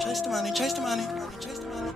Chase the money, chase the money, chase the money.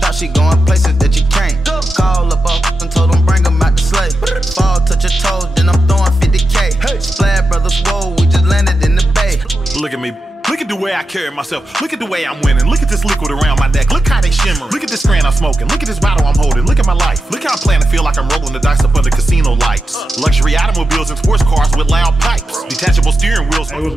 Thought she going places that you can't. Call up off and told them bring 'em out the sleigh. Fall, touch your toes, then I'm throwing 50k. Splash brothers, whoa, we just landed in the bay. Look at me. Look at the way I carry myself. Look at the way I'm winning. Look at this liquid around my neck. Look how they shimmer. Look at this strand I'm smoking. Look at this bottle I'm holding. Look at my life. Look how I'm playing to feel like I'm rolling the dice up under casino lights. Uh. Luxury automobiles and sports cars with loud pipes. Detachable steering wheels. Hey, what's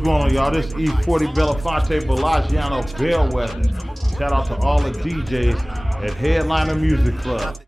going on, y'all? This is E-40 Belafonte Bellagio Bellwether. Shout out to all the DJs at Headliner Music Club.